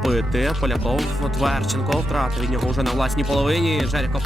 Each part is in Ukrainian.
захопити. Поляков Тверченко втратив від нього вже на власній половині. Жеріков.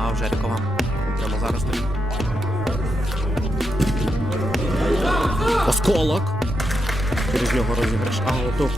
А в Жерікова. Прямо зараз. Осколок. Через нього розіграш ауту.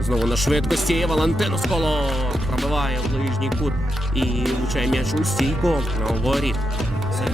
Знову на швидкості. Валентин Осколок пробиває в ближній кут і влучає м'яч у стійку. Це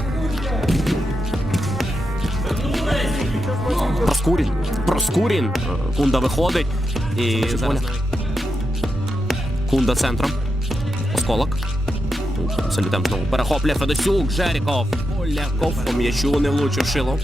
Проскурін. Проскурін. Кунда виходить. І зараз. Кунда центром. Осколок. Салютем знову перехоплює Федосюк, Жеріков. Поляков по м'ячу не влучив Шилов.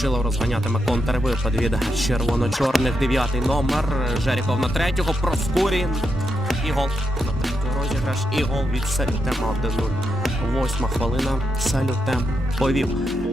Шилов розганятиме контрвипад від червоно-чорних. Дев'ятий номер. Жеріков на третього. Проскурін. І гол. На третій розіграш. І гол від Салютема 1-0. Восьма хвилина. Салютем повів.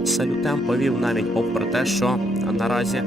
Салютем повів навіть попри те, що наразі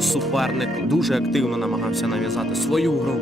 суперник дуже активно намагався нав'язати свою гру.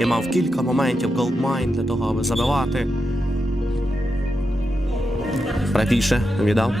І мав кілька моментів Голдмайн для того, аби забивати. Правіше віддав.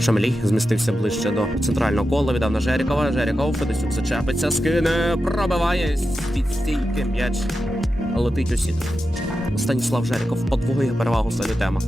Шамлі змістився ближче до центрального кола, віддав на Жерікова. Жеріков Федосюк зачепиться, скине, пробиває з-під стійки м'яч. Летить у сіт. Станіслав Жеріков подвоює перевагу Салютема.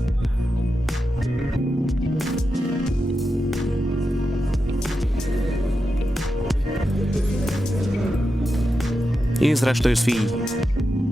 І зрештою свій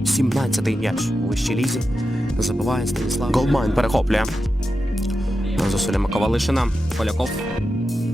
17-й м'яч у вищій лізі забиває Станіслав. Голдмайн перехоплює. Зусиллями Ковалишина. Поляков.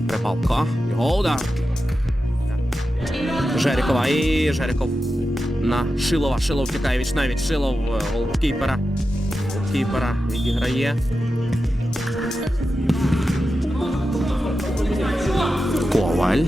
Припалка. Його удар. Жерікова і Жеріков на Шилова. Шилов тікає віч навіть. Шилов е, голкіпера. Голкіпера відіграє. Коваль.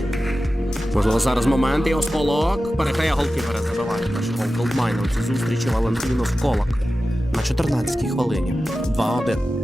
Можливо, зараз момент і Осколок. Перехрає голкіпера забиває. Гол Голдмайна у цій зустрічі Валентин Осколок. На 14-й хвилині. 2-1.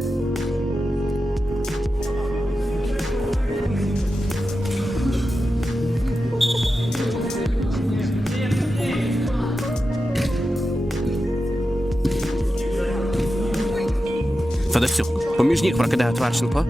Федосюк. Поміж ніг прокидає Тверченко.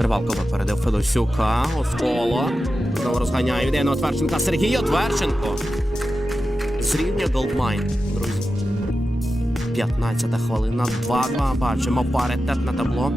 Рибалко випередив Федосюка. Осколо. Знову розганяє йде на Тверченка. Сергій Отверченко. Зрівня Голдмайн, друзі. 15 хвилина. 2-2. Бачимо паритет на табло.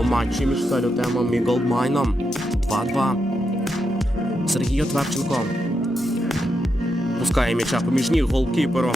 У матчі між Салютемом і Голдмайном. 2-2. Сергій Отверченко. Пускає м'яча поміж ніг голкіперу.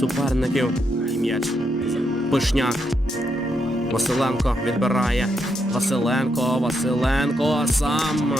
Суперників. І м'яч. Пишняк. Василенко відбирає. Василенко, Василенко сам.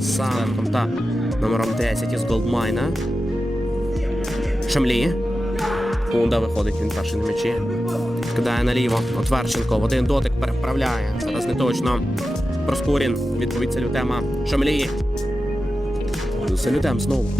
Сам. Та, номером 10 із Голдмайна. Шамлі. Кунда виходить, він перший на м'ячі. Кидає наліво. Отверченко в один дотик переправляє. Зараз не точно. Проскурін. Відповідь Салютема. Шамлі. Салютем знову.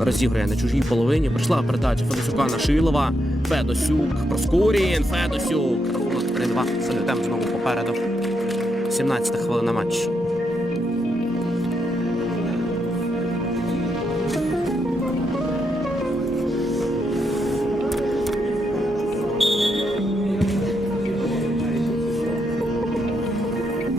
Розігрує на чужій половині. Прийшла передача Федосюка на Шилова. Федосюк. Проскурін. Федосюк. Рахунок 3-2. Салютем знову попереду. 17 хвилина матч.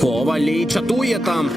Коваль. І чатує там.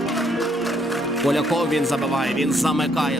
Поляков він забиває, він замикає,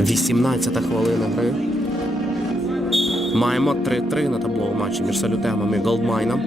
18-та хвилина гри. Маємо 3-3 на табло матчі між салютемом і голдмайном.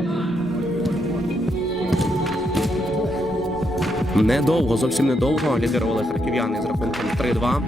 Недовго, зовсім недовго Лідерували харків'яни з рахунком 3-2.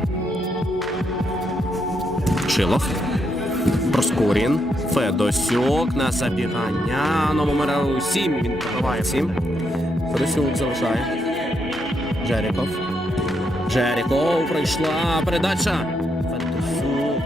Шилов. Проскурін. Федосюк на забігання. Номера 7 він пробиває 7. Федосюк залишає. Джеріков. Жеріков пройшла передача. Федосюк.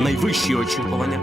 Найвищі очікування.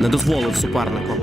Не дозволив супернику.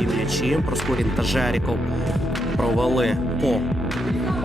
І м'ячі Проскурін та Жеріков провели по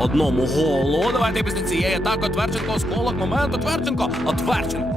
одному голу. Давайте після цієї атаки Отверченко, осколок, момент, Отверченко, Отверченко.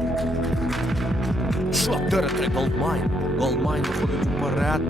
4-3 Голдмайн. Голдмайн виходить вперед.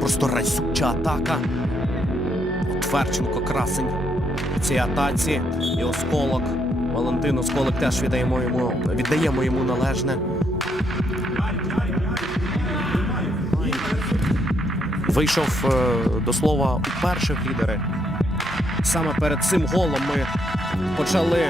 Просто ресюча атака. Тверченко красень у цій атаці. І осколок. Валентин Осколок теж віддаємо йому, віддаємо йому належне. Вийшов е, до слова у перших лідери. Саме перед цим голом ми почали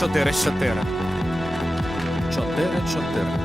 4-4. 4-4.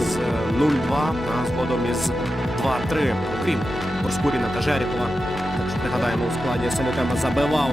з 0-2, а згодом із 2-3, окрім Борскуріна та Жерікова. Пригадаємо, у складі Солютема забивав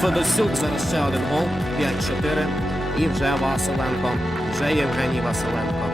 Федосюк. Зараз ще один гол. 5-4. І вже Василенко. Вже Євгеній Василенко.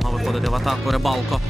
Змога виходити в атаку Рибалко.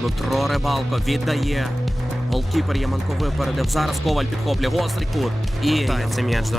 Дмитро Рибалко віддає. Голкіпер Яманко випередив. Зараз Коваль підхоплює гострий кут. І це м'яч до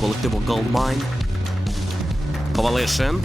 колективу Голдмайн. Ковалишин.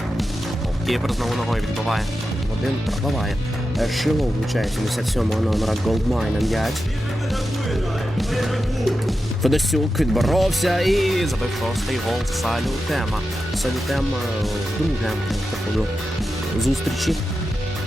Голкіпер знову ногою відбиває. Один пробиває. Шило влучає 77-го номера Голдмайна м'яч. Федосюк відборовся і забив шостий гол Салютема. Салютем е, друге по ходу зустрічі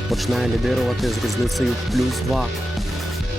починає лідирувати з різницею в плюс 2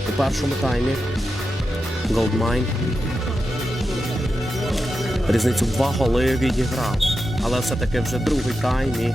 у першому таймі. Голдмайн. Різницю в два голи відіграв. Але все-таки вже другий тайм і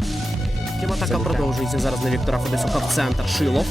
Тім атака продовжується зараз на Віктора Федосюка в центр Шилов.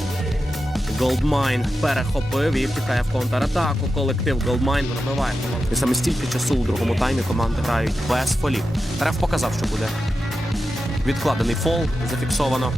Голдмайн перехопив і втікає в контратаку. Колектив Голдмайн пробиває. І саме стільки часу у другому таймі команди грають без фолів. Реф показав, що буде відкладений фол, зафіксовано.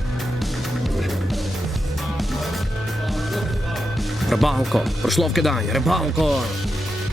Рибалко. Пройшло вкидання. Рибалко.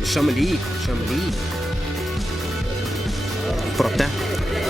Шамлі. Шамлі. Проте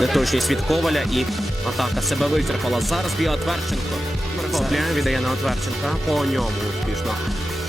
неточність від Коваля і атака себе вичерпала. Зараз б'є Отверченко. Перехопляє, віддає на Отверченка. По ньому успішно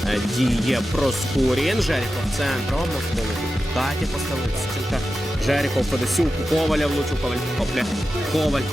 е, діє Проскурін. Жеріков центром. Москоли в таті поставив Сиченка. Жеріков Федосюк. Коваля влучив. Коваль підхопляє. Коваль.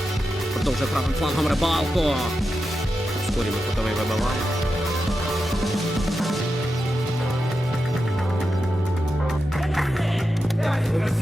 Продовжує правим флангом Рибалко. Проскурін кутовий вибиває.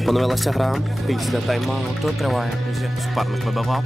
Поновилася гра після тайм-ауту. Триває. Суперник вибивав.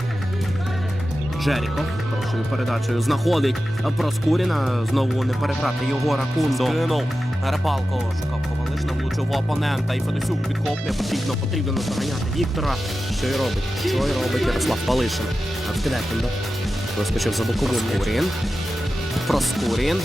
Жеріков хорошою передачею знаходить Проскуріна. Знову не переграти його ракундо. Скинув. Репалко шукав Ковалишна, влучив опонента. І Федосюк підхоплює. Потрібно, потрібно наздоганяти Віктора. Що й робить? Що й робить Ярослав Палишин? Вкидає Кундо. Вискочив за бокову. Проскурін. Проскурін.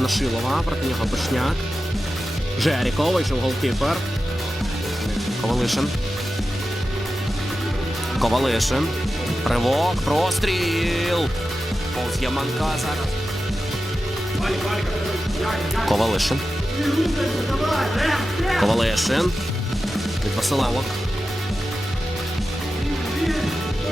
На Шилова, проти нього Бешняк. Жеріков вийшов голкіпер. Ковалишин. Ковалишин. Ривок, простріл. Повз Яманка зараз. Ковалишин. Ковалишин. Від Василевок.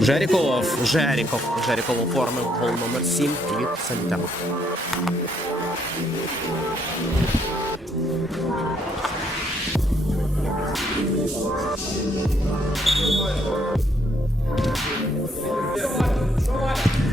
Жеріков, Жеріков, Жеріков оформив гол номер 7 від Сантьяго.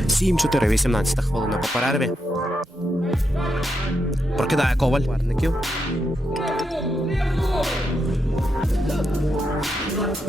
Сім 4 18 хвилина по перерві. Прокидає коваль. Парників.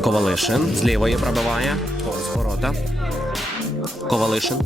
Ковалишин з лівої пробиває. Повз ворота. Ковалишин.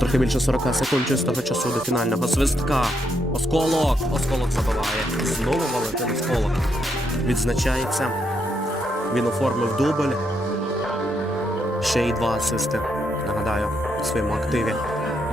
Трохи більше 40 секунд чистого часу до фінального свистка. Осколок. Осколок забиває. Знову Валентин Осколок. Відзначається. Він оформив дубль. Ще й два асисти. Нагадаю, в своєму активі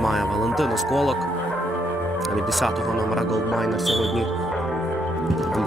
має Валентин Осколок. Від 10-го номера Голдмайна сьогодні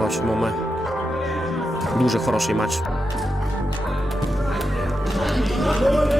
бачимо ми Дуже хороший матч.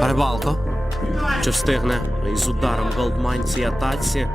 Рибалко. Чи встигне із ударом Голдмайн цій атаці.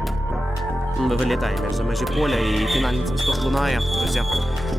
Ми Вилітає між за межі поля і фінальний свисток лунає. Друзі,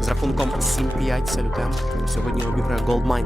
з рахунком 7-5 салютем. Сьогодні обіграє Голдмайн.